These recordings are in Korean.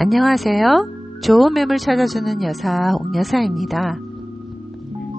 안녕하세요. 좋은 매물 찾아주는 여사 옥여사입니다.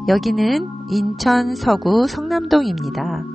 여기는 인천 서구 성남동입니다.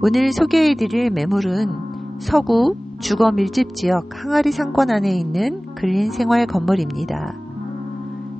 오늘 소개해드릴 매물은 서구 주거 밀집 지역 항아리 상권 안에 있는 근린 생활 건물입니다.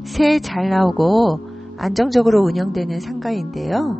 새 잘 나오고 안정적으로 운영되는 상가인데요.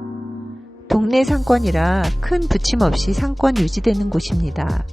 동네 상권이라 큰 부침 없이 상권 유지되는 곳입니다.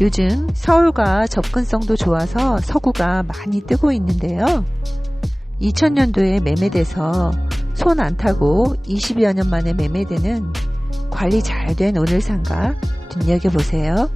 요즘 서울과 접근성도 좋아서 서구가 많이 뜨고 있는데요. 2000년도에 매매돼서 손 안 타고 20여 년 만에 매매되는 관리 잘 된 오늘 상가 눈여겨보세요.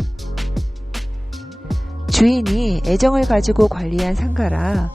주인이 애정을 가지고 관리한 상가라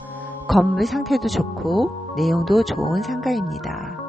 건물 상태도 좋고 내용도 좋은 상가입니다.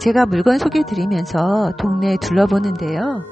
제가 물건 소개 드리면서 동네 둘러보는데요.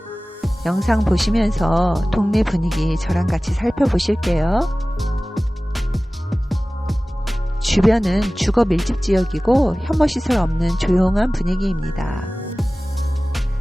영상 보시면서 동네 분위기 저랑 같이 살펴보실게요. 주변은 주거 밀집 지역이고 혐오시설 없는 조용한 분위기입니다.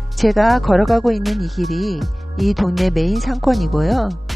제가 걸어가고 있는 이 길이 이 동네 메인 상권이고요.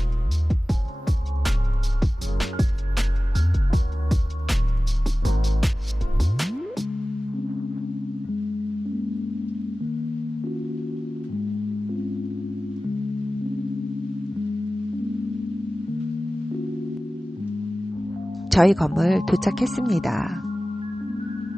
저희 건물 도착했습니다.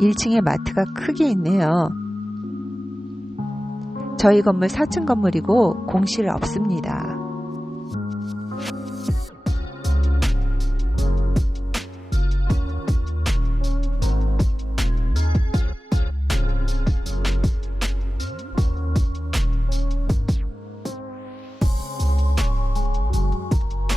1층에 마트가 크게 있네요. 저희 건물 4층 건물이고 공실 없습니다.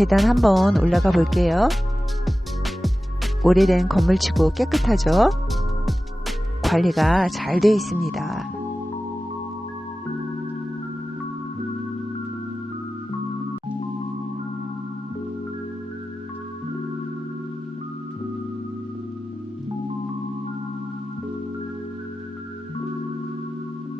계단 한번 올라가 볼게요. 오래된 건물치고 깨끗하죠? 관리가 잘 되어 있습니다.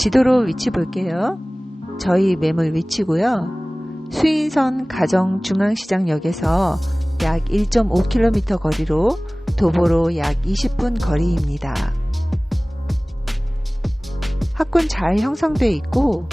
지도로 위치 볼게요. 저희 매물 위치고요. 수인선 가정 중앙시장역에서 약 1.5km 거리로 도보로 약 20분 거리입니다. 학군 잘 형성되어 있고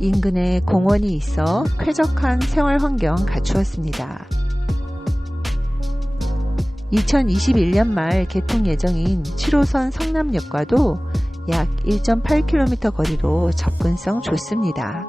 인근에 공원이 있어 쾌적한 생활 환경 갖추었습니다. 2021년 말 개통 예정인 7호선 성남역과도 약 1.8km 거리로 접근성 좋습니다.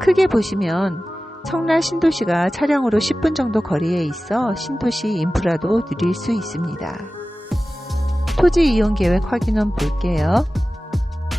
크게 보시면 청라 신도시가 차량으로 10분 정도 거리에 있어 신도시 인프라도 누릴 수 있습니다. 토지 이용 계획 확인은 볼게요.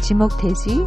지목 대지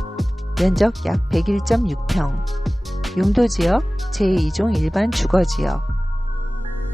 면적 약 101.6평 용도 지역 제2종 일반 주거 지역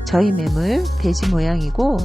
저희 매물 대지 모양이고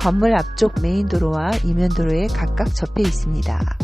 건물 앞쪽 메인 도로와 이면 도로에 각각 접해 있습니다.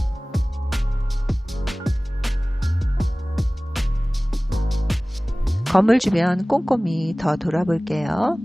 건물 주변 꼼꼼히 더 돌아볼게요.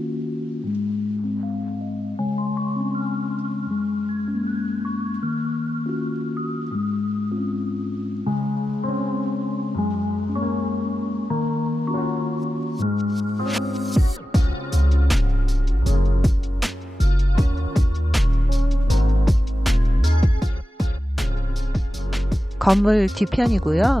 건물 뒤편이고요.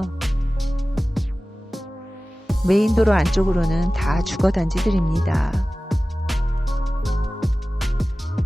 메인도로 안쪽으로는 다 주거단지들입니다.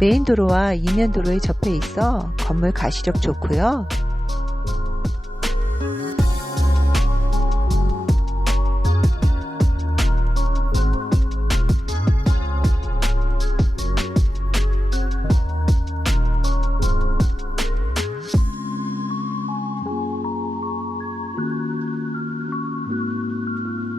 메인도로와 이면도로에 접해 있어 건물 가시력 좋고요.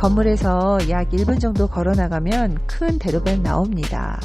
건물에서 약 1분 정도 걸어 나가면 큰 대로변 나옵니다.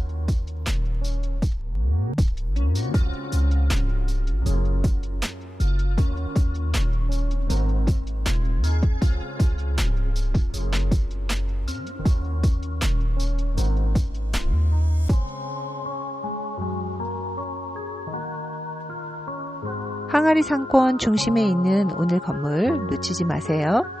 항아리 상권 중심에 있는 오늘 건물 놓치지 마세요.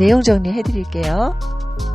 내용 정리해 드릴게요.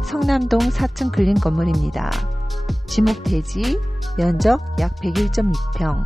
성남동 4층 근린 건물입니다. 지목 대지, 면적 약 101.2평,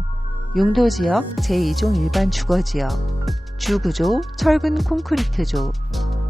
용도 지역 제2종 일반 주거지역, 주구조 철근 콘크리트조,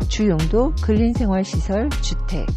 주용도 근린생활시설 주택,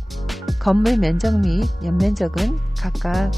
건물 면적 및 연면적은 각각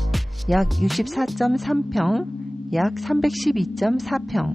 약 64.3평, 약 312.4평,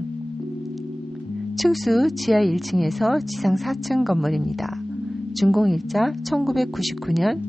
층수 지하 1층에서 지상 4층 건물입니다. 준공일자 1999년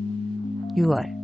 6월.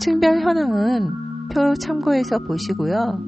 층별 현황은 표 참고해서 보시고요.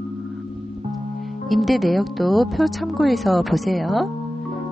임대 내역도 표 참고해서 보세요.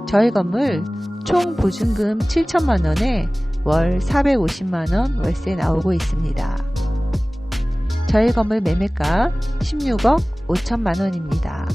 저희 건물 총 보증금 7천만 원에 월 450만 원 월세 나오고 있습니다. 저희 건물 매매가 16억 5천만 원입니다.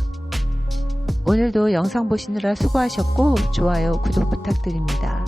오늘도 영상 보시느라 수고하셨고 좋아요, 구독 부탁드립니다.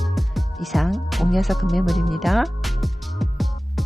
이상 옥녀석 금매물입니다.